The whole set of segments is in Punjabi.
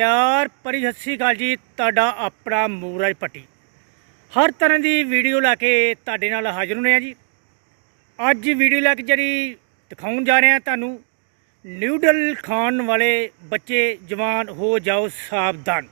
ਪਿਆਰ ਭਰੀ ਸਤਿ ਸ਼੍ਰੀ ਅਕਾਲ ਜੀ, ਤੁਹਾਡਾ ਆਪਣਾ ਮੂਰਾਜ ਪੱਟੀ। ਹਰ ਤਰ੍ਹਾਂ ਦੀ ਵੀਡੀਓ ਲਾ ਕੇ ਤੁਹਾਡੇ ਨਾਲ ਹਾਜ਼ਰ ਹੋਏ ਆ ਜੀ। ਅੱਜ ਵੀਡੀਓ ਲਾ ਕੇ ਜਿਹੜੀ ਦਿਖਾਉਣ ਜਾ ਰਹੇ ਆ ਤੁਹਾਨੂੰ ਨਿਊਡਲ ਖਾਣ ਵਾਲੇ ਬੱਚੇ ਜਵਾਨ ਹੋ ਜਾਓ ਸਾਵਧਾਨ।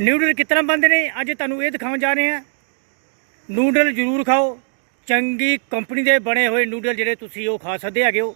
ਨਿਊਡਲ ਕਿਸ ਤਰ੍ਹਾਂ ਬਣਦੇ ਨੇ, ਅੱਜ ਤੁਹਾਨੂੰ ਇਹ ਦਿਖਾਉਣ ਜਾ ਰਹੇ ਆ ਨੂਡਲ ਜ਼ਰੂਰ ਖਾਓ, ਚੰਗੀ ਕੰਪਨੀ ਦੇ ਬਣੇ ਹੋਏ ਨੂਡਲ ਜਿਹੜੇ ਤੁਸੀਂ ਉਹ ਖਾ ਸਕਦੇ ਹੈਗੇ ਹੋ।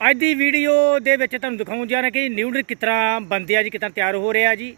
ਅੱਜ ਦੀ ਵੀਡੀਓ ਦੇ ਵਿੱਚ ਤੁਹਾਨੂੰ ਦਿਖਾਉਣ ਜਾ ਰਿਹਾ ਕਿ ਨਿਊਡਲ ਕਿਸ ਤਰ੍ਹਾਂ ਬਣਦੇ ਆ ਜੀ, ਕਿਸ ਤਿਆਰ ਹੋ ਰਿਹਾ ਜੀ,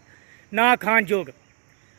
ਨਾ ਖਾਣ ਯੋਗ।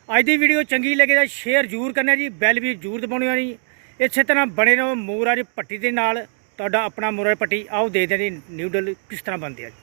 ਅੱਜ ਦੀ ਵੀਡੀਓ ਚੰਗੀ ਲੱਗੇ ਤਾਂ ਸ਼ੇਅਰ ਜ਼ਰੂਰ ਕਰਨਾ ਜੀ ਬੈਲ ਵੀ ਜ਼ਰੂਰ ਦਬਾਉਣੀ ਜੀ। ਇਸੇ ਤਰ੍ਹਾਂ ਬਣੇ ਰਹੋ ਮੂਰਾਜ ਪੱਟੀ ਦੇ ਨਾਲ, ਤੁਹਾਡਾ ਆਪਣਾ ਮੂਰਾਜ ਪੱਟੀ, ਆਓ ਦੇ ਹਾਂ ਜੀ ਨਿਊਡਲ ਕਿਸ ਤਰ੍ਹਾਂ ਬਣਦੇ ਆ ਜੀ।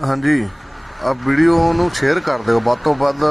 ਹਾਂਜੀ ਆ ਵੀਡੀਓ ਨੂੰ ਸ਼ੇਅਰ ਕਰ ਦਿਓ ਵੱਧ ਤੋਂ ਵੱਧ,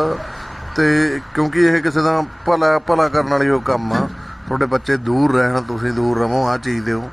ਤੇ ਕਿਉਂਕਿ ਇਹ ਕਿਸੇ ਦਾ ਭਲਾ ਭਲਾ ਕਰਨ ਵਾਲੀ ਉਹ ਕੰਮ ਆ। ਤੁਹਾਡੇ ਬੱਚੇ ਦੂਰ ਰਹਿਣ, ਤੁਸੀਂ ਦੂਰ ਰਹੋ ਆ ਚੀਜ਼ ਦਿਓ।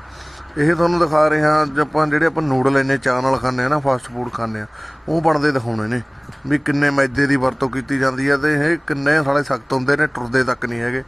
ਇਹ ਤੁਹਾਨੂੰ ਦਿਖਾ ਰਹੇ ਹਾਂ ਜੇ ਆਪਾਂ ਜਿਹੜੇ ਆਪਾਂ ਨੂਡਲ ਇੰਨੇ ਚਾਹ ਨਾਲ ਖਾਂਦੇ ਆ ਨਾ ਫਾਸਟ ਫੂਡ ਖਾਂਦੇ ਆ, ਉਹ ਬਣਦੇ ਦਿਖਾਉਣੇ ਨੇ ਵੀ ਕਿੰਨੇ ਮੈਦੇ ਦੀ ਵਰਤੋਂ ਕੀਤੀ ਜਾਂਦੀ ਹੈ ਤੇ ਇਹ ਕਿੰਨੇ ਸਾਲੇ ਸਖਤ ਹੁੰਦੇ ਨੇ, ਟੁਰਦੇ ਤੱਕ ਨਹੀਂ ਹੈਗੇ।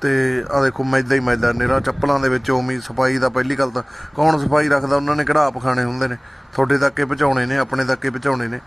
ਤੇ ਆ ਦੇਖੋ ਮੈਦਾ ਹੀ ਮੈਦਾ, ਨਿਰਾ ਚੱਪਲਾਂ ਦੇ ਵਿੱਚ ਉਮੀ ਸਫ਼ਾਈ ਦਾ ਪਹਿਲੀ ਗੱਲ ਤਾਂ ਕੌਣ ਸਫ਼ਾਈ ਰੱਖਦਾ? ਉਹਨਾਂ ਨੇ ਕਿਹੜਾ ਆਪ ਖਾਣੇ ਹੁੰਦੇ ਨੇ। ਤੁਹਾਡੇ ਤੱਕ ਇਹ ਪਹੁੰਚਾਉਣੇ ਨੇ, ਆਪਣੇ ਤੱਕ ਇਹ ਪਹੁੰਚਾਉਣੇ ਨੇ।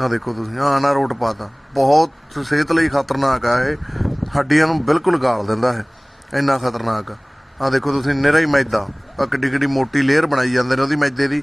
ਆ ਦੇਖੋ ਤੁਸੀਂ ਆ ਨਾ ਰੋਟ ਪਾਤਾ। ਬਹੁਤ ਸਿਹਤ ਲਈ ਖਤਰਨਾਕ ਆ ਇਹ। ਹੱਡੀਆਂ ਨੂੰ ਬਿਲਕੁਲ ਗਾਲ ਦਿੰਦਾ ਹੈ ਇੰਨਾ ਖਤਰਨਾਕ ਆ। ਆ ਦੇਖੋ ਤੁਸੀਂ ਨਿਰਾ ਹੀ ਮੈਦਾ। ਆ ਕਿੱਡੀ ਕਿੱਡੀ ਮੋਟੀ ਲੇਅਰ ਬਣਾਈ ਜਾਂਦੇ ਨੇ ਉਹਦੀ ਮੈਦੇ ਦੀ।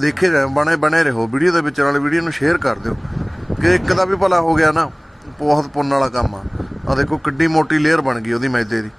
ਦੇਖੇ ਜਾਏ ਬਣੇ ਬਣੇ ਰਹੋ। ਵੀਡੀਓ ਦੇ ਵਿੱਚ ਨਾਲ ਵੀਡੀਓ ਨੂੰ ਸ਼ੇਅਰ ਕਰ ਦਿਓ। ਕਿ ਇੱਕ ਦਾ ਵੀ ਭਲਾ ਹੋ ਗਿਆ ਨਾ, ਬਹੁਤ ਪੁੰਨ ਵਾਲਾ ਕੰਮ ਆ। ਆ ਦੇਖੋ ਕਿੱਡੀ ਮੋਟੀ ਲੇਅਰ ਬਣ ਗਈ ਉਹਦੀ ਮੈਦੇ ਦੀ।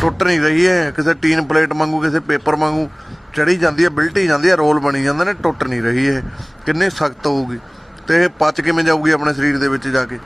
ਟੁੱਟ ਨਹੀਂ ਰਹੀ ਹੈ, ਕਿਸੇ ਟੀਨ ਪਲੇਟ ਵਾਂਗੂ, ਕਿਸੇ ਪੇਪਰ ਵਾਂਗੂ ਚੜੀ ਜਾਂਦੀ ਹੈ, ਬਿਲਟੀ ਜਾਂਦੀ ਹੈ, ਰੋਲ ਬਣੀ ਜਾਂਦੇ ਨੇ, ਟੁੱਟ ਨਹੀਂ ਰਹੀ ਇਹ। ਕਿੰਨੀ ਸਖਤ ਹੋਊਗੀ। ਤੇ ਇਹ ਪਚ ਕਿਵੇਂ ਜਾਊਗੀ ਆਪਣੇ ਸਰੀਰ ਦੇ ਵਿੱਚ ਜਾ ਕੇ?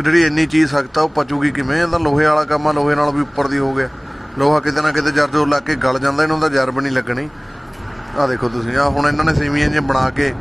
ਜਿਹੜੀ ਇੰਨੀ ਚੀਜ਼ ਸਖਤ ਆ, ਉਹ ਪਚੂਗੀ ਕਿਵੇਂ? ਇਹਦਾ ਲੋਹੇ ਵਾਲਾ ਕੰਮ ਆ, ਲੋਹੇ ਨਾਲ ਵੀ ਉੱਪਰ ਦੀ ਹੋ ਗਿਆ। ਲੋਹਾ ਕਿਤੇ ਨਾ ਕਿਤੇ ਜਰ ਜੋਰ ਲੱਗ ਕੇ ਗਲ ਜਾਂਦਾ, ਇਹਨੂੰ ਤਾਂ ਜਰਬ ਨਹੀਂ ਲੱਗਣੀ। ਆ ਦੇਖੋ ਤੁਸੀਂ ਆ ਹੁਣ ਇਹਨਾਂ ਨੇ ਸੇਵੀਆਂ ਜਿਹੀਆਂ ਬਣਾ ਕੇ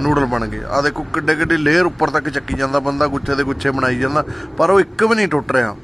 ਨੂਡਲ ਬਣ ਗਏ। ਆ ਦੇਖੋ ਕਿੱਡੇ ਕਿੱਡੇ ਲੇਅਰ ਉੱਪਰ ਤੱਕ ਚੱਕੀ ਜਾਂਦਾ ਬੰਦਾ, ਗੁੱਛੇ ਦੇ ਗੁੱਛੇ ਬਣਾਈ ਜਾਂਦਾ, ਪਰ ਉਹ ਇੱਕ ਵੀ ਨਹੀਂ ਟੁੱਟ ਰਿਹਾ।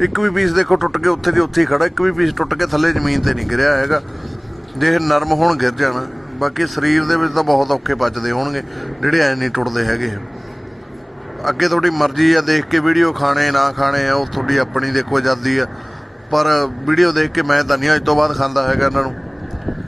ਇੱਕ ਵੀ ਪੀਸ ਦੇਖੋ ਟੁੱਟ ਕੇ ਉੱਥੇ ਦੀ ਉੱਥੇ ਹੀ ਖੜਾ, ਇੱਕ ਵੀ ਪੀਸ ਟੁੱਟ ਕੇ ਥੱਲੇ ਜ਼ਮੀਨ ਤੇ ਨਹੀਂ ਗਿਰਿਆ ਹੈਗਾ। ਜੇ ਇਹ ਨਰਮ ਹੋਣ ਗਿਰ ਜਾਣ, ਬਾਕੀ ਸਰੀਰ ਦੇ ਵਿੱਚ ਤਾਂ ਬਹੁਤ ਔਖੇ ਪਚਦੇ ਹੋਣਗੇ, ਜਿਹੜੇ ਐ ਨਹੀਂ ਟੁੱਟਦੇ ਹੈਗੇ। ਅੱਗੇ ਤੁਹਾਡੀ ਮਰਜ਼ੀ ਆ, ਦੇਖ ਕੇ ਵੀਡੀਓ ਖਾਣੇ, ਨਾ ਖਾਣੇ ਆ, ਉਹ ਤੁਹਾਡੀ ਆਪਣੀ ਦੇਖੋ ਆਜ਼ਾਦੀ ਆ। ਪਰ ਵੀਡੀਓ ਦੇਖ ਕੇ ਮੈਂ ਤਾਂ ਨਹੀਂ, ਅੱਜ ਤੋਂ ਬਾਅਦ ਖਾਂਦਾ ਹੈਗਾ ਇਹਨਾਂ ਨੂੰ।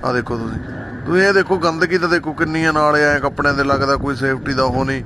ਆ ਦੇਖੋ ਤੁਸੀਂ। ਤੁਸੀਂ ਇਹ ਦੇਖੋ, ਗੰਦਗੀ ਤਾਂ ਦੇਖੋ ਕਿੰਨੀ ਆ ਨਾਲ ਐ ਕੱਪੜਿਆਂ ਦੇ ਲੱਗਦਾ, ਕੋਈ ਸੇਫਟੀ ਦਾ ਉਹ ਨਹੀਂ।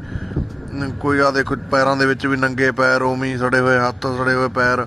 ਕੋਈ ਆ ਦੇਖੋ, ਪੈਰਾਂ ਦੇ ਵਿੱਚ ਵੀ ਨੰਗੇ ਪੈਰ, ਉਵੇਂ ਸੜੇ ਹੋਏ ਹੱਥ, ਸੜੇ ਹੋਏ ਪੈਰ।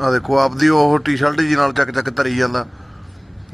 ਆ ਦੇਖੋ, ਆਪਦੀ ਉਹ ਟੀ-ਸ਼ਰਟ ਜੀ ਨਾਲ ਚੱਕ ਚੱਕ ਧਰੀ ਜਾਂਦਾ।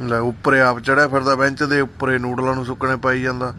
ਲੈ, ਉੱਪਰੇ ਆਪ ਚੜਿਆ ਫਿਰਦਾ, ਬੈਂਚ ਦੇ ਉੱਪਰੇ ਨੂਡਲਾਂ ਨੂੰ ਸੁੱਕਣੇ ਪਾਈ ਜਾਂਦਾ।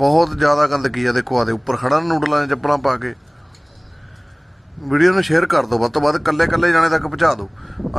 ਬਹੁਤ ਜ਼ਿਆਦਾ ਗੰਦਗੀ ਆ ਦੇਖੋ ਆਦੇ ਉੱਪਰ ਖੜਾ ਨੂਡਲਾਂ 'ਚ ਚੱਪਲਾਂ ਪਾ ਕੇ। ਵੀਡੀਓ ਨੂੰ ਸ਼ੇਅਰ ਕਰ ਦਿਓ, ਵੱਧ ਤੋਂ ਵੱਧ ਕੱਲੇ ਕੱਲੇ ਜਾਣੇ ਤੱਕ ਪਹੁੰਚਾ ਦਿਓ।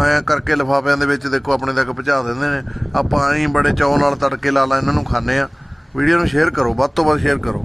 ਐਂ ਕਰਕੇ ਲਿਫਾਫਿਆਂ ਦੇ ਵਿੱਚ ਦੇਖੋ ਆਪਣੇ ਤੱਕ ਪਹੁੰਚਾ ਦਿੰਦੇ ਨੇ। ਆਪਾਂ ਐਂ ਬੜੇ ਚਾਅ ਨਾਲ ਤੜਕੇ ਲਾ ਲਾ ਇਹਨਾਂ ਨੂੰ ਖਾਂਦੇ ਆ। ਵੀਡੀਓ ਨੂੰ ਸ਼ੇਅਰ ਕਰੋ, ਵੱਧ ਤੋਂ ਵੱਧ ਸ਼ੇਅਰ ਕਰੋ।